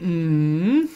Mhm.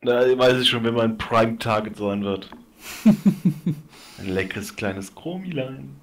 Da weiß ich schon, wenn mein Prime-Target sein wird. Ein leckeres kleines Chromilein.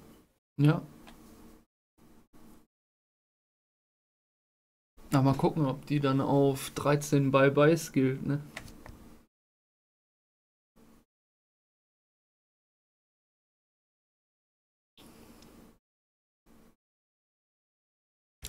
Ja. Na, mal gucken, ob die dann auf 13 Bye-Byes gilt, ne?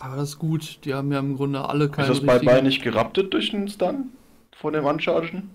Aber das ist gut, die haben ja im Grunde alle keine Ist das bei Bye nicht geraptet durch den Stun? Von dem Unchargen?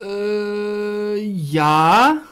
Äh, ja.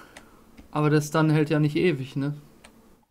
Aber der Stun hält ja nicht ewig, ne?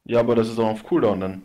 Ja, aber das ist auch auf Cooldown dann.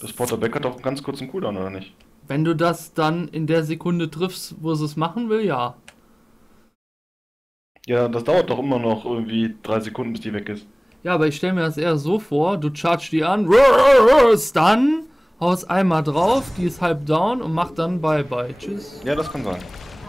Das Porterback hat auch einen ganz kurzen Cooldown, oder nicht? Wenn du das dann in der Sekunde triffst, wo es es machen will, ja. Ja, das dauert doch immer noch irgendwie drei Sekunden, bis die weg ist. Ja, aber ich stelle mir das eher so vor, du charge die an, stun, haust einmal drauf, die ist halb down und macht dann Bye-Bye. Tschüss. Ja, das kann sein.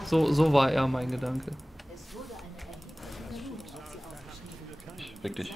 So, so war eher mein Gedanke. Fick dich.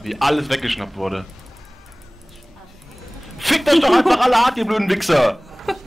Wie alles weggeschnappt wurde. Fickt euch doch einfach alle hart, ihr blöden Wichser!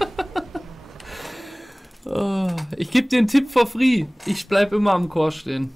Oh, ich gebe dir einen Tipp for free. Ich bleib immer am Chor stehen.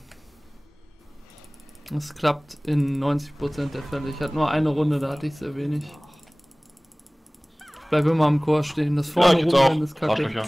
Das klappt in 90% der Fälle. Ich hatte nur eine Runde, da hatte ich sehr wenig. Ich bleib immer am Chor stehen. Das vorne ja, ist kacke. Arschlöcher.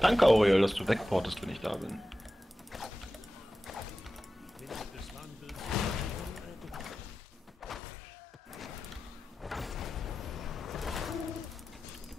Danke, Aurel, dass du wegportest, wenn ich da bin.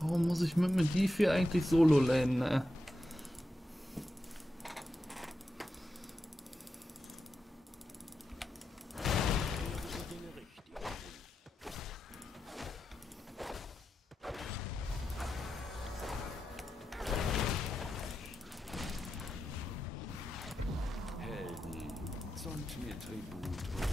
Warum muss ich mit mir die vier eigentlich solo lanen, ne?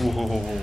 Uhohoho.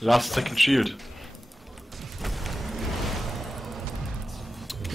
Last second shield.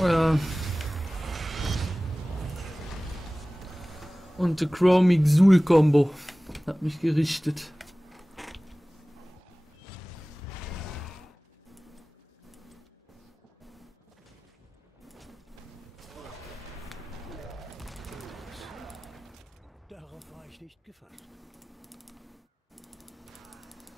Oh ja. Und der Chromie Xul Combo hat mich gerichtet. Darauf war ich nicht gefasst.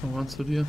Schau mal zu dir.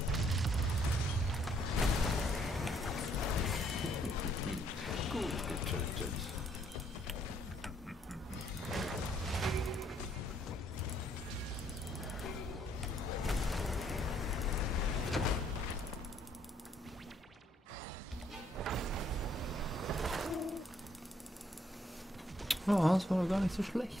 Ja, das war doch gar nicht so schlecht.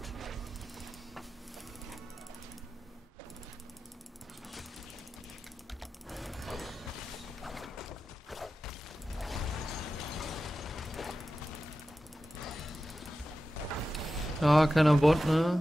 Ja, keiner Bot, ne?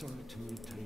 solitude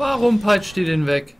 Warum peitscht ihr den weg?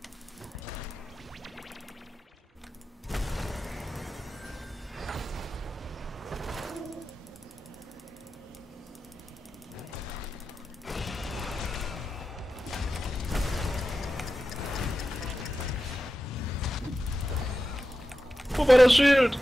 Wo war das Schild?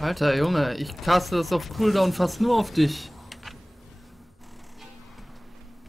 Alter Junge, ich caste das auf Cooldown fast nur auf dich.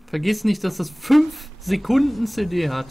Vergiss nicht, dass das 5 Sekunden CD hat.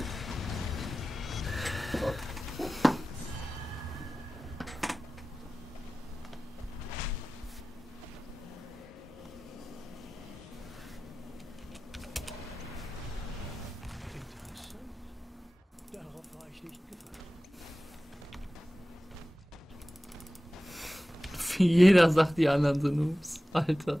Jeder sagt, die anderen sind Noobs. Alter.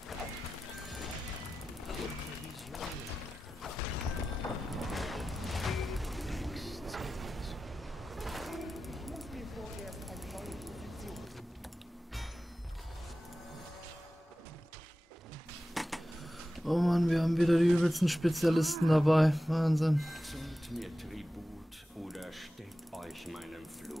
Oh Mann, wir haben wieder die übelsten Spezialisten dabei. Wahnsinn. Zollt mir Tribut oder steckt euch meinem Fluch.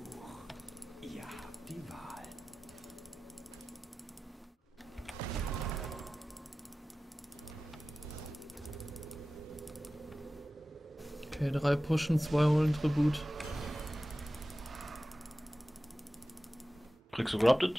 Ihr habt die Wahl. Okay, drei pushen, zwei holen Tribut. Kriegst du Corrupted?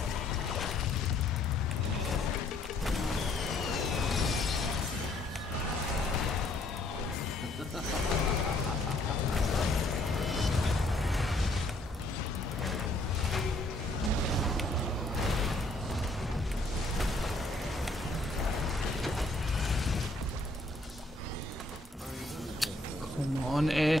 On, ey.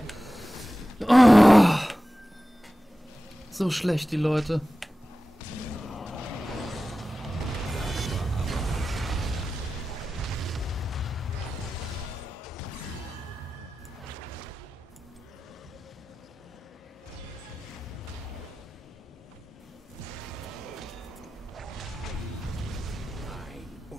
Oh. So schlecht, die Leute.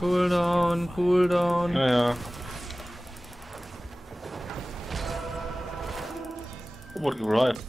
Cooldown, Cooldown. Ja, ja. Oh, gerived.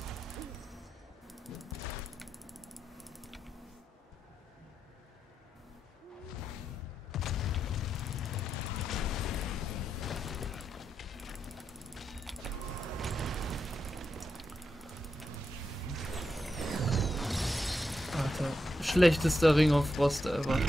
Alter, schlechtester Ring of Frost ever.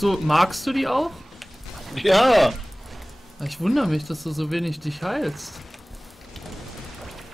Du, magst du die auch? Ja! Ich wundere mich, dass du so wenig dich heilst.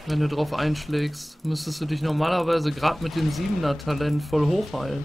Wenn du drauf einschlägst, müsstest du dich normalerweise gerade mit dem 7er Talent voll hochheilen.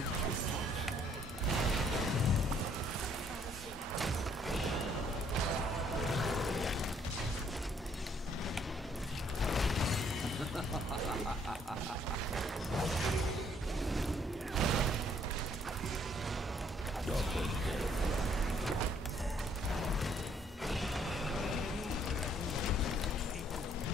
Yeah.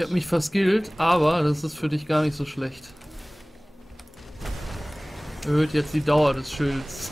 Ich habe mich verskillt, aber das ist für dich gar nicht so schlecht. Erhöht jetzt die Dauer des Schilds.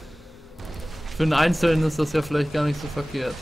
Für einen Einzelnen ist das ja vielleicht gar nicht so verkehrt.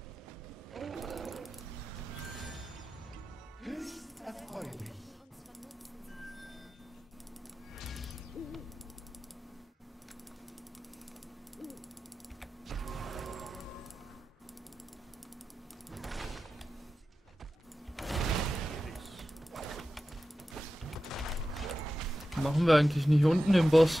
Eigentlich nicht unten den Boss?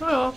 Naja.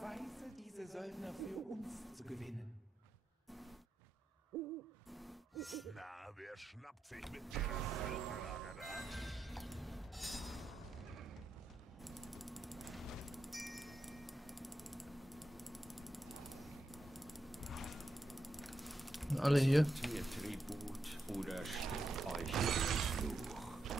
Weise, diese Söldner für uns zu gewinnen.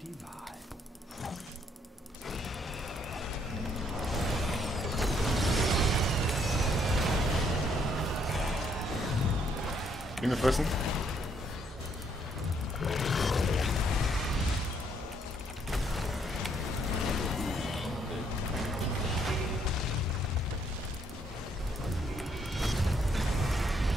Die Wahl. Bin gefressen.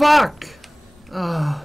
Fuck! Ah.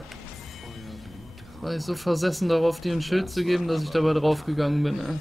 War ich so versessen darauf, dir ein Schild zu geben, dass ich dabei draufgegangen bin. Ey.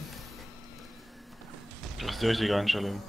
Das ist die richtige Einstellung.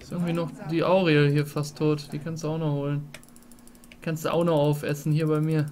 Ist irgendwie noch die Aurel hier fast tot. Die kannst du auch noch holen. Die kannst du auch noch aufessen hier bei mir.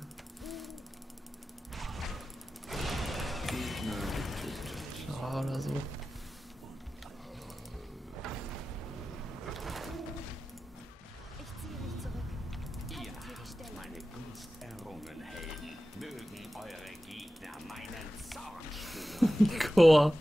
cool.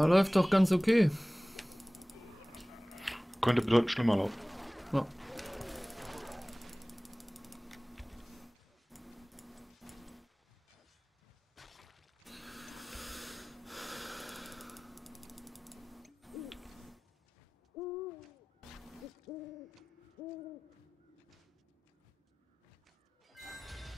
Ah, läuft doch ganz okay. Könnte bedeutend schlimmer laufen.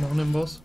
Machen den Boss.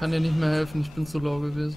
Kann dir nicht mehr helfen, ich bin zu low gewesen.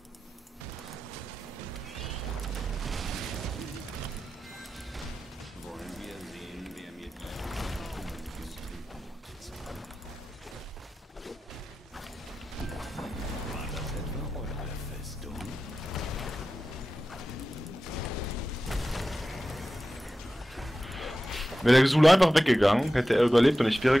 Wäre der Sul einfach weggegangen, hätte er überlebt und ich wäre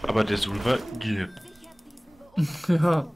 Aber der Sul war Boden. Ja,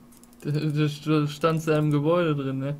der, der stand ja im Gebäude drin, ne?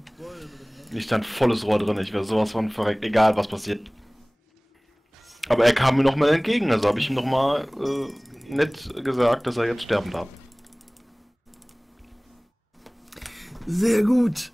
Ich stand volles Rohr drin, ich wäre sowas von verreckt, egal was passiert. Aber er kam mir noch mal entgegen, also habe ich ihm noch mal äh, nett gesagt, dass er jetzt sterben darf. Sehr gut.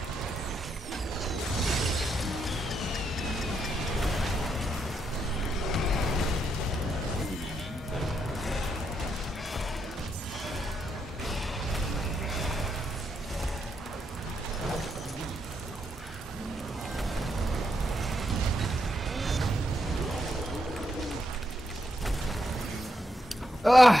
Ah!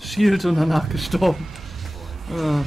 Shield und danach gestorben. Ah.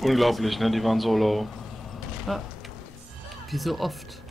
Unglaublich, ne? Die waren so low. ah. Wie so oft.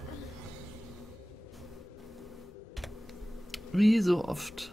Wie so oft.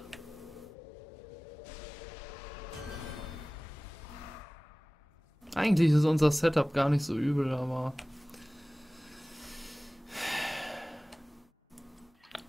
Eigentlich ist unser Setup gar nicht so übel, aber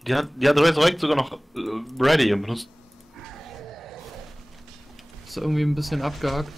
Die hat, die hat Resurrect sogar noch äh, ready und benutzt. ist irgendwie ein bisschen abgehackt.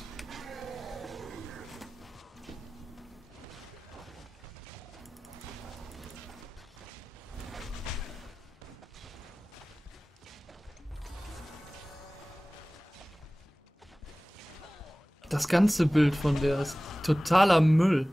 Das ganze Bild von der ist totaler Müll.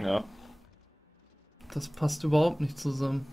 Ja. Das passt überhaupt nicht zusammen.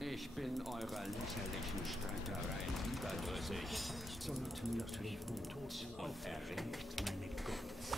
Ich bin eurer lächerlichen Streitereien überdrüssig. Zollt mir Tribut und erringt meine Gunst.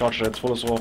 Charge jetzt volles Rohr.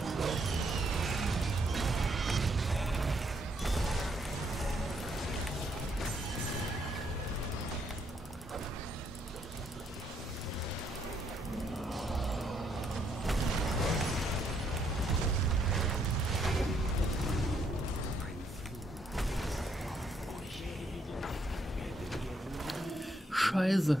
Scheiße.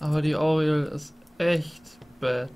Aber die Auriel ist echt bad.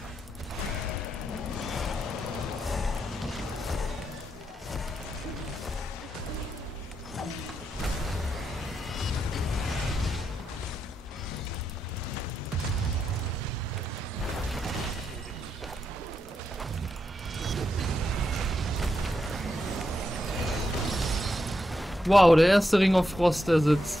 Wow, der erste Ring auf Frost, der sitzt.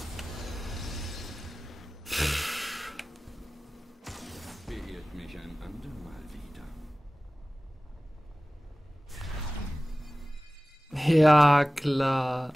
Ja, klar.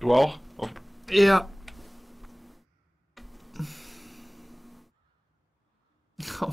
Du auch? Oh. Ja.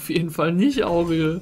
Auf jeden Fall nicht, Auge.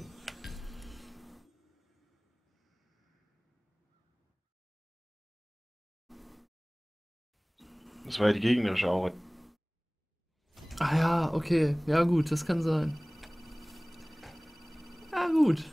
Das war ja die gegnerische Aura. Ah ja, okay. Ja gut, das kann sein. Ja gut.